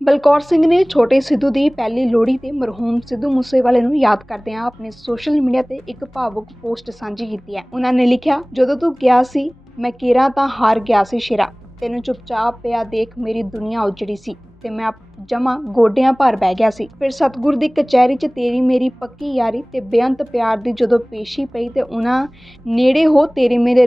ਬਲਕੌਰ ਸਿੰਘ ਨੇ ਛੋਟੇ ਸਿੱਧੂ ਦੀ ਪਹਿਲੀ ਲੋਹੜੀ ਤੇ ਮਰਹੂਮ ਸਿੱਧੂ ਮੂਸੇਵਾਲੇ ਨੂੰ ਯਾਦ ਕਰਦਿਆਂ ਆਪਣੇ ਸੋਸ਼ਲ ਮੀਡੀਆ ਤੇ ਇੱਕ ਭਾਵੁਕ ਪੋਸਟ ਸਾਂਝੀ ਕੀਤੀ ਹੈ। ਉਹਨਾਂ ਨੇ ਲਿਖਿਆ, ਜਦੋਂ ਤੂੰ ਗਿਆ ਸੀ, ਮੈਂ ਕਿਰਾ ਤਾਂ ਹਾਰ ਗਿਆ ਸੀ ਸ਼ੇਰਾ। ਤੈਨੂੰ ਚੁੱਪਚਾਪ ਪਿਆ ਦੇਖ ਮੇਰੀ ਦੁਨੀਆ ਉਜੜੀ ਸੀ ਤੇ ਮੈਂ ਜਮਾ ਗੋਡਿਆਂ ਭਰ ਬਹਿ ਗਿਆ ਸੀ। ਫਿਰ ਸਤਗੁਰ ਦੀ ਕਚਹਿਰੀ 'ਚ ਤੇਰੀ ਮੇਰੀ ਪੱਕੀ ਯਾਰੀ ਤੇ ਬੇਅੰਤ ਪਿਆਰ ਦੀ ਜਦੋਂ ਪੇਸ਼ੀ ਪਈ ਤੇ ਉਹਨਾਂ ਨੇੜੇ ਹੋ ਤੇਰੇ ਮੇਰੇ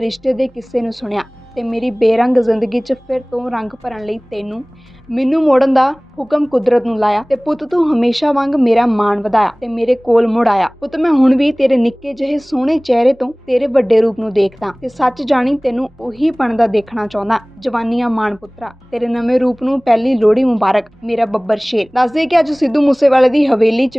ਰਿਸ਼ਤੇ ਦੇ ਕਿੱਸੇ ਨੂੰ ਸੁਣਿਆ। ਤੇ ਮੇਰੀ ਬੇਰੰਗ ਜ਼ਿੰਦਗੀ 'ਚ ਫਿਰ ਤੋਂ ਰੰਗ ਭਰਨ ਲਈ ਤੈਨੂੰ ਮੈਨੂੰ ਮੋੜਨ ਦਾ ਹੁਕਮ ਕੁਦਰਤ ਨੂੰ ਲਾਇਆ ਤੇ ਪੁੱਤ ਤੂੰ ਹਮੇਸ਼ਾ ਵਾਂਗ ਮੇਰਾ ਮਾਣ ਵਧਾਇਆ ਤੇ ਮੇਰੇ ਕੋਲ ਮੁੜ ਆਇਆ। ਪੁੱਤ, ਮੈਂ ਹੁਣ ਵੀ ਤੇਰੇ ਨਿੱਕੇ ਜਿਹੇ ਸੋਹਣੇ ਚਿਹਰੇ ਤੋਂ ਤੇਰੇ ਵੱਡੇ ਰੂਪ ਨੂੰ ਦੇਖਦਾ ਤੇ ਸੱਚ ਜਾਣੀ ਤੈਨੂੰ ਉਹੀ ਬਣਦਾ ਦੇਖਣਾ ਚਾਹੁੰਦਾ। ਜਵਾਨੀਆਂ ਮਾਣ ਪੁੱਤਰਾ, ਤੇਰੇ ਨਵੇਂ ਰੂਪ ਨੂੰ ਪਹਿਲੀ ਲੋਹੜੀ ਮੁਬਾਰਕ, ਮੇਰਾ ਬੱਬਰ ਸ਼ੇਰ। ਦੱਸਦੇ ਕਿ ਅੱਜ ਸਿੱਧੂ ਮੂਸੇਵਾਲੇ ਦੀ ਹਵੇਲੀ 'ਚ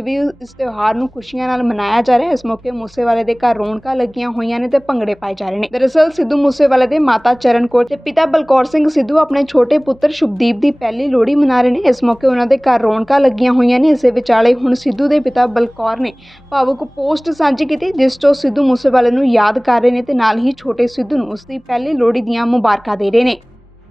ਵੀ ਇਸ ਤਿਉਹਾਰ ਨੂੰ ਖੁਸ਼ੀਆਂ ਨਾਲ ਮਨਾਇਆ ਜਾ ਰਿਹਾ ਹੈ। ਇਸ ਮੌਕੇ ਮੂਸੇਵਾਲੇ ਦੇ ਘਰ ਰੌਣਕਾਂ ਲੱਗੀਆਂ ਹੋਈਆਂ ਨੇ ਤੇ ਭੰਗੜੇ ਪਾਏ ਜਾ ਰਹੇ ਨੇ। ਦਰਅਸਲ ਸਿੱਧੂ ਮੂਸੇਵਾਲੇ ਦੇ ਮਾਤਾ ਚਰਨ ਕੌਰ ਤੇ ਪਿਤਾ ਬਲਕੌਰ ਸਿੰਘ ਸਿੱਧੂ ਆਪਣੇ ਛੋਟੇ ਪੁੱਤਰ ਸ਼ੁਭਦੀਪ ਦੀ ਪਹਿਲੀ ਲੋਹੜੀ ਮਨਾ ਰਹੇ ਨੇ। ਇਸ ਮੌਕੇ ਉਹਨਾਂ ਦੇ ਘਰ ਰੌਣਕਾਂ ਲੱਗੀਆਂ ਹੋਈਆਂ ਨੇ। ਇਸੇ ਵਿਚਾਲੇ ਹੁਣ ਸਿੱਧੂ ਦੇ ਪਿਤਾ ਬਲਕੌਰ ਨੇ ਭਾਵੁਕ ਪੋਸਟ ਸਾਂਝੀ ਕੀਤੀ, ਜਿਸ 'ਚੋਂ ਸਿੱਧੂ ਮੂਸੇਵਾਲੇ ਨੂੰ ਯਾਦ ਕਰ ਰਹੇ ਨੇ ਤੇ ਨਾਲ ਹੀ ਛੋਟੇ ਸਿੱਧੂ ਨੂੰ ਉਸ ਦੀ ਪਹਿਲੀ ਲੋਹੜੀ ਦੀਆਂ ਮੁਬਾਰਕਾਂ ਦੇ ਰਹੇ ਨੇ।